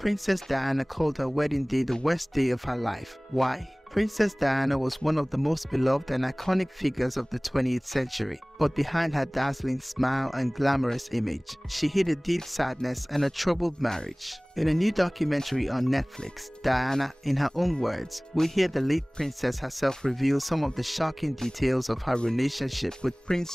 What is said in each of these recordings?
Princess Diana called her wedding day the worst day of her life. Why? Princess Diana was one of the most beloved and iconic figures of the 20th century, but behind her dazzling smile and glamorous image, she hid a deep sadness and a troubled marriage. In a new documentary on Netflix, Diana, in her own words, we hear the late princess herself reveal some of the shocking details of her relationship with Prince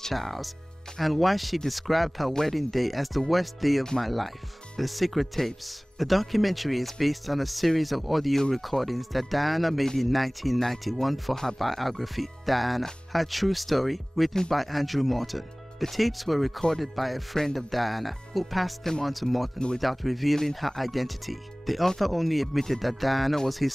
Charles and why she described her wedding day as the worst day of my life. The Secret Tapes. The documentary is based on a series of audio recordings that Diana made in 1991 for her biography, Diana, Her True Story, written by Andrew Morton. The tapes were recorded by a friend of Diana, who passed them on to Morton without revealing her identity. The author only admitted that Diana was his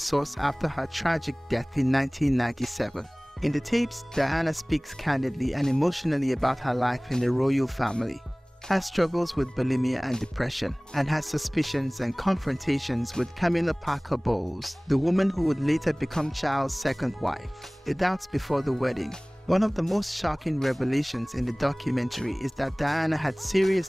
source after her tragic death in 1997. In the tapes, Diana speaks candidly and emotionally about her life in the royal family, her struggles with bulimia and depression, and her suspicions and confrontations with Camilla Parker Bowles, the woman who would later become Charles' second wife. The doubts before the wedding. One of the most shocking revelations in the documentary is that Diana had serious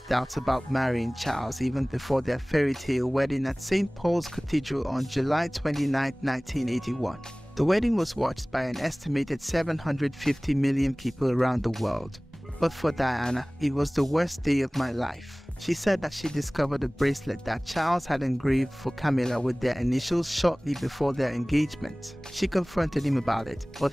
doubts about marrying Charles even before their fairy tale wedding at St. Paul's Cathedral on July 29, 1981. The wedding was watched by an estimated 750 million people around the world. But for Diana, it was the worst day of my life. She said that she discovered a bracelet that Charles had engraved for Camilla with their initials shortly before their engagement. She confronted him about it, but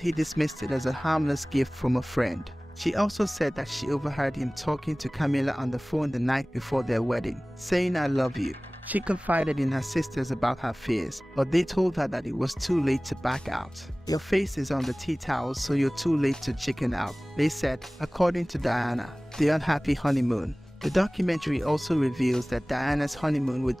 he dismissed it as a harmless gift from a friend. She also said that she overheard him talking to Camilla on the phone the night before their wedding, saying I love you. She confided in her sisters about her fears, but they told her that it was too late to back out. Your face is on the tea towels, so you're too late to chicken out, they said, according to Diana. The Unhappy Honeymoon. The documentary also reveals that Diana's honeymoon with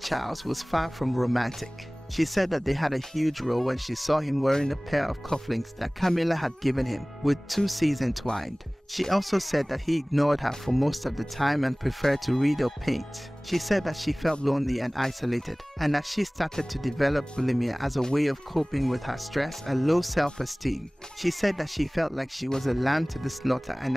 Charles was far from romantic. She said that they had a huge row when she saw him wearing a pair of cufflinks that Camilla had given him, with two C's entwined. She also said that he ignored her for most of the time and preferred to read or paint. She said that she felt lonely and isolated, and that she started to develop bulimia as a way of coping with her stress and low self-esteem. She said that she felt like she was a lamb to the slaughter and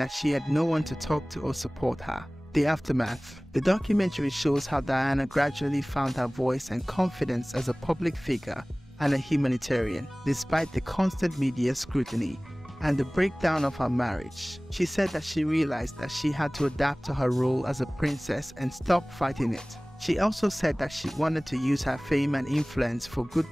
that she had no one to talk to or support her. The Aftermath. The documentary shows how Diana gradually found her voice and confidence as a public figure and a humanitarian, despite the constant media scrutiny and the breakdown of her marriage. She said that she realized that she had to adapt to her role as a princess and stop fighting it. She also said that she wanted to use her fame and influence for good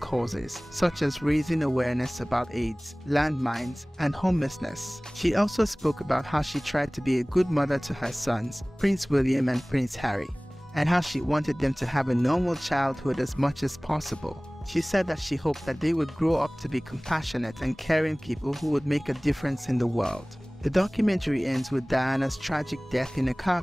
causes, such as raising awareness about AIDS, landmines, and homelessness. She also spoke about how she tried to be a good mother to her sons, Prince William and Prince Harry, and how she wanted them to have a normal childhood as much as possible. She said that she hoped that they would grow up to be compassionate and caring people who would make a difference in the world. The documentary ends with Diana's tragic death in a car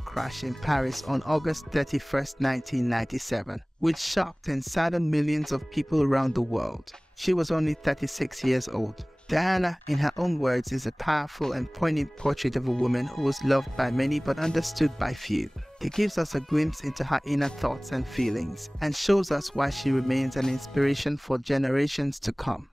crash in Paris on August 31, 1997, which shocked and saddened millions of people around the world. She was only 36 years old. Diana, in her own words, is a powerful and poignant portrait of a woman who was loved by many but understood by few. It gives us a glimpse into her inner thoughts and feelings and shows us why she remains an inspiration for generations to come.